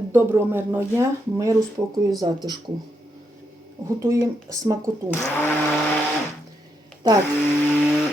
Доброго мирного дня, миру, спокою, затишку. Готуємо смакоту. Так,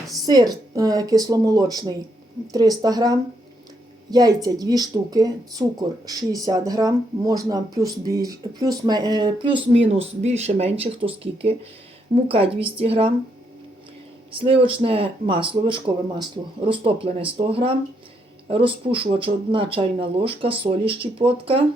сир е, кисломолочний 300 грам, яйця 2 штуки, цукор 60 грам, можна плюс, плюс, е, плюс-мінус більше менше, хто скільки, мука 200 грам, сливочне масло, вершкове масло, розтоплене 100 грам, розпушувач 1 чайна ложка, солі щепотка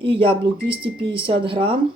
і яблук 250 грам.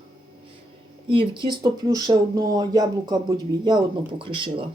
І в тісто плюс ще одного яблука або дві. Я одно покришила.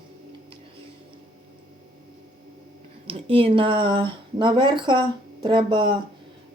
І на, верха треба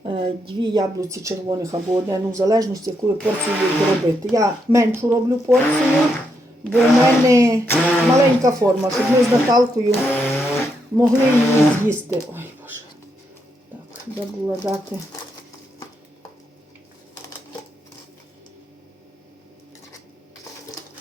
е, дві яблуці червоних або одне, ну, в залежності, якою порцію будете робити. Я меншу роблю порцію, бо в мене маленька форма, щоб ми з Наталкою могли її з'їсти. Ой, Боже. Так, забула дати.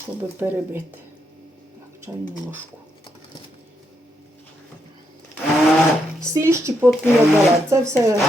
щоб перебити. Так, чайну ложку. Сіль щепотку я дала. Це все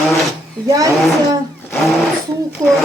яйця, цукор,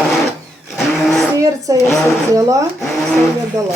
сир, це я все взяла, все я дала.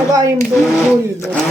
Перебиваємо до однорідності.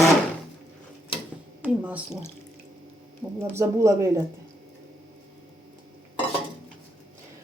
І масло. б забула виляти.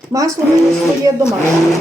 Масло мені своє домашнє.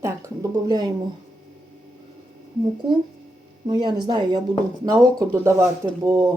Так, додаємо муку. Ну, я не знаю, я буду на око додавати, бо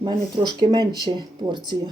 в мене трошки менше порція.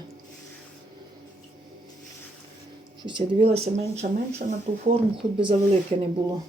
Щось я дивилася менша-менша на ту форму, хоч би завелике не було.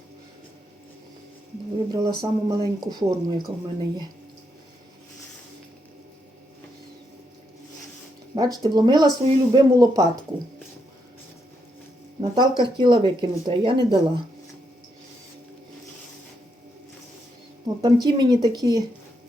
Вибрала саму маленьку форму, яка в мене є. Бачите, вломила свою любиму лопатку. Наталка хотіла викинути, а я не дала. От там ті мені такі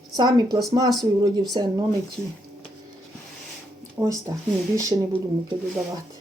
самі пластмасові, вроді все, але не ті. Ось так. Ні, більше не буду муки додавати.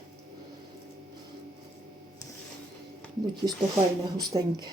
Бо тісто файне густеньке.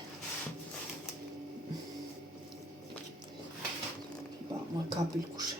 Бама капельку ще.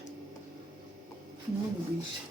Ну, більше.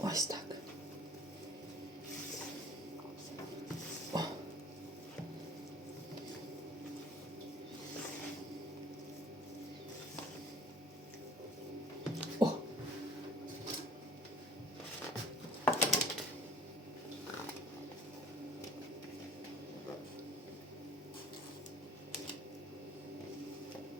Ось так. О. О.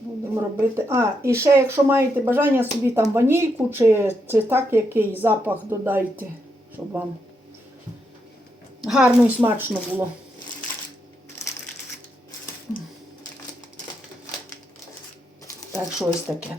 Будемо робити. А, і ще, якщо маєте бажання собі там ванільку чи, чи так який запах додайте, щоб вам гарно і смачно було. Так, що ось таке.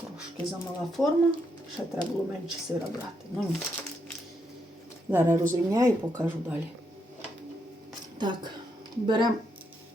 Трошки замала форма, ще треба було менше сира брати. Ну. Зараз розрівняю і покажу далі. Так, беремо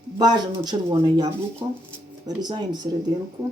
бажано червоне яблуко, вирізаємо серединку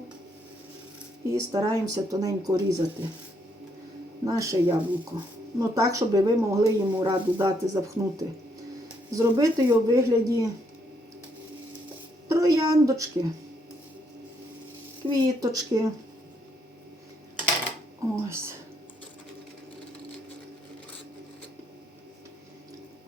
і стараємося тоненько різати наше яблуко. Ну так, щоб ви могли йому раду дати запхнути. Зробити його в вигляді трояндочки, квіточки. Ось.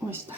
Ось так.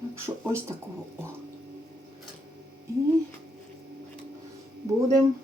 Так що ось такого о. І будемо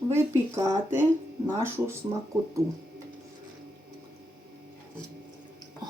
випікати нашу смакоту. О.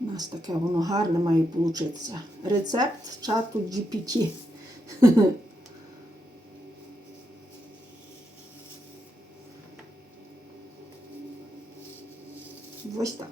У нас таке воно гарне має получитися. Рецепт чату GPT. Ось так.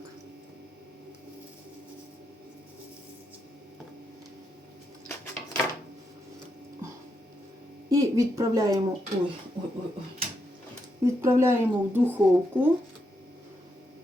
І відправляємо, ой, ой, ой, ой. Відправляємо в духовку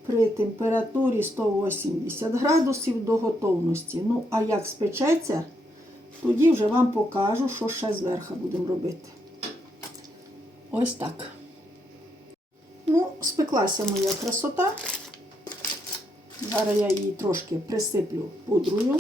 при температурі 180 градусів до готовності. Ну, а як спечеться, тоді вже вам покажу, що ще зверху будемо робити. Ось так. Ну, спеклася моя красота. Зараз я її трошки присиплю пудрою.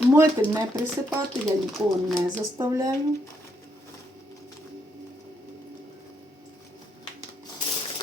Можете не присипати, я нікого не заставляю.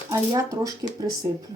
А я трошки присиплю.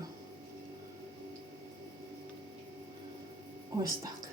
Ось так.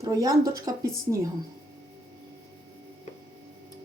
Трояндочка під снігом.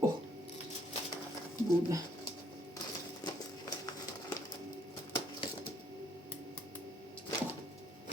О, буде.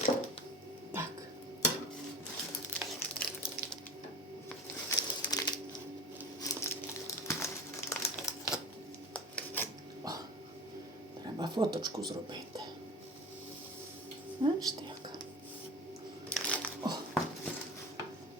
О, Так. О, треба фоточку зробити. Бачите, яка? О,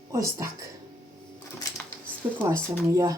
ось так. Спеклася моя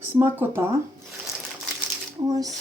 смакота. Ось.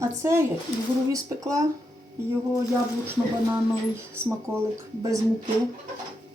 А це я Ігорові спекла його яблучно-банановий смаколик без муки.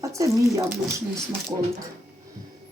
А це мій яблучний смаколик.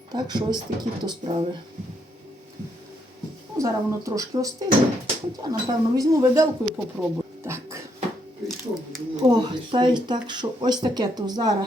Так що ось такі то справи. Зараз воно трошки остине. Хоча, напевно, візьму виделку і попробую. Так. О, та й так що ось таке то зараз.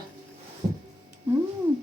М.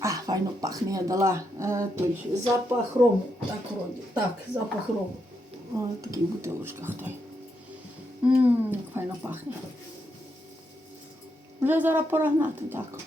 А, файно пахне, я дала е, той запах рому. Так, вроді. Так, запах рому. О, такий в бутилочках той. Ммм, як файно пахне. Вже зараз пора гнати, так.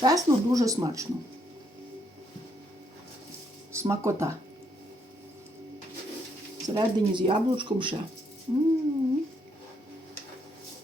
Чесно, дуже смачно. Смакота. Всередині з яблучком ще. М.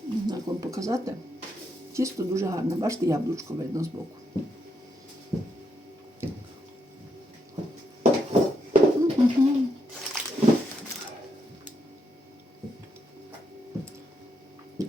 Не знаю, як вам показати. Тісто дуже гарне. Бачите, яблучко видно збоку.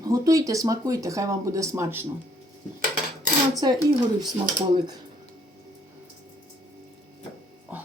Готуйте, смакуйте, хай вам буде смачно. Ну, це Ігорів смаколик. О.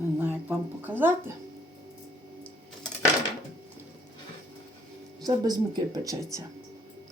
Не знаю, як вам показати. Це без муки печеться.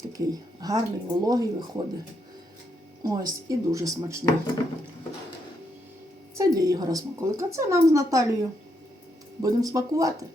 Такий гарний, вологий виходить. Ось, і дуже смачний. Це для Ігора смаколика. Це нам з Наталією. Будемо смакувати.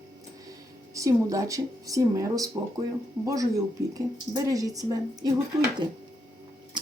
Всім удачі, всім миру, спокою, Божої опіки. Бережіть себе і готуйте.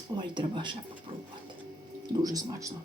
Ой, треба ще попробувати. Дуже смачно.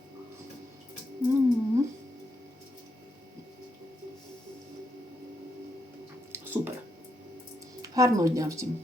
М. Супер. Гарного дня всім.